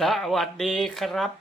สวัสดีครับ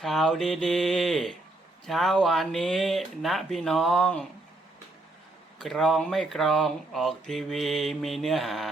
ข่าวดีๆ เช้าวันนี้นะพี่น้อง กรองไม่กรองออกทีวีมีเนื้อหา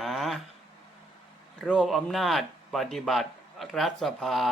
รวบอำนาจปฏิบัติรัฐสภา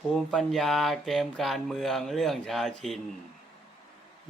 ภูมิปัญญาเกมการเมืองเรื่องชาชิน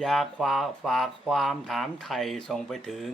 อยากฝากฝากความถามไทยส่งไปถึง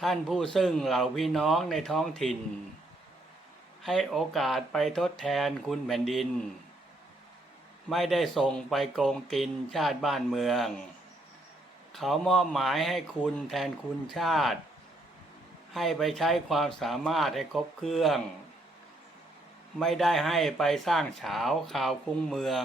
ท่านผู้ซึ่งเหล่าพี่น้องในท้องถิ่น ให้โอกาสไปทดแทนคุณแผ่นดิน ไม่ได้ส่งไปโกงกินชาติบ้านเมือง เขามอบหมายให้คุณแทนคุณชาติ ให้ไปใช้ความสามารถให้ครบเครื่อง ไม่ได้ให้ไปสร้างเฉาข่าวคุ้งเมือง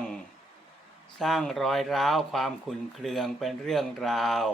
สร้างรอยร้าวความขุนเคืองเป็นเรื่องราว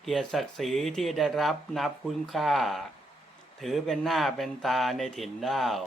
เกียรติศักดิ์ศรีที่ได้รับนับคุณค่า ถือเป็นหน้าเป็นตาในถิ่นดาว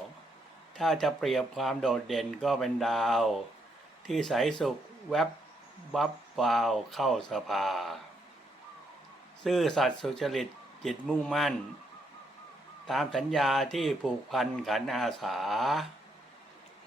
ถ้าจะเปรียบความโดดเด่นก็เป็นดาว ที่ใสสุขแวบวับวาวเข้าสภา ซื่อสัตย์สุจริตจิตมุ่งมั่น ตามสัญญาที่ผูกพันขันอาสา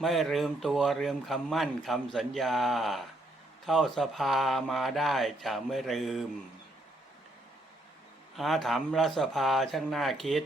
ไม่ลืมตัวลืมคำมั่นคำสัญญา เข้าสภามาได้จะไม่ลืมอาถรรพ์รัฐสภาช่างน่าคิด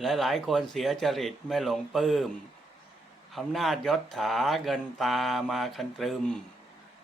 หลายๆ คนเสียจริตไม่หลงปลื้มอำนาจยศถาเงินตามาคันตรึม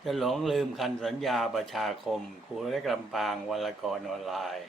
จะหลงลืมคันสัญญาประชาคมครูเล็กลำปางวรกรออนไลน์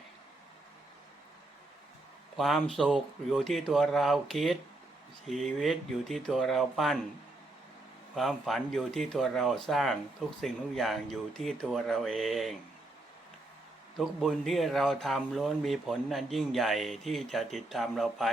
ความสุขอยู่ที่ตัวเราคิด ชีวิตอยู่ที่ตัวเราปั้น ความฝันอยู่ที่ตัวเราสร้างทุกสิ่งทุกอย่างอยู่ที่ตัวเราเอง ทุกบุญที่เราทำล้วนมีผลนั้นยิ่งใหญ่ที่จะติดตามเราไป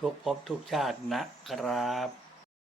ทุกภพทุกชาตินะครับ